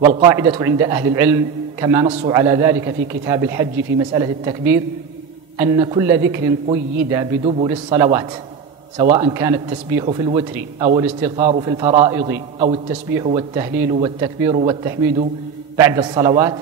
والقاعدة عند أهل العلم كما نصوا على ذلك في كتاب الحج في مسألة التكبير أن كل ذكر قيد بدبر الصلوات سواء كان التسبيح في الوتر أو الاستغفار في الفرائض أو التسبيح والتهليل والتكبير والتحميد بعد الصلوات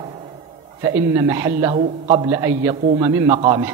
فإن محله قبل أن يقوم من مقامه.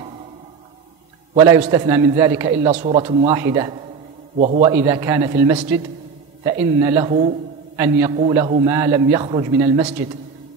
ولا يستثنى من ذلك إلا صورة واحدة وهو إذا كان في المسجد فإن له أن يقوله ما لم يخرج من المسجد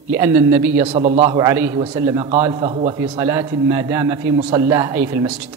لأن النبي صلى الله عليه وسلم قال فهو في صلاة ما دام في مصلاه أي في المسجد.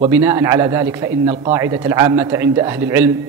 وبناء على ذلك فإن القاعدة العامة عند أهل العلم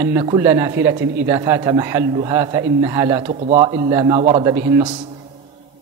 أن كل نافلة إذا فات محلها فإنها لا تقضى إلا ما ورد به النص.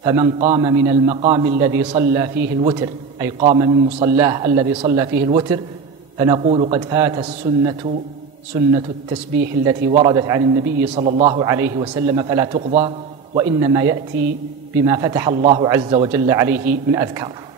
فمن قام من المقام الذي صلى فيه الوتر أي قام من مصلاه الذي صلى فيه الوتر فنقول قد فات السنة سنة التسبيح التي وردت عن النبي صلى الله عليه وسلم فلا تقضى وإنما يأتي بما فتح الله عز وجل عليه من أذكار.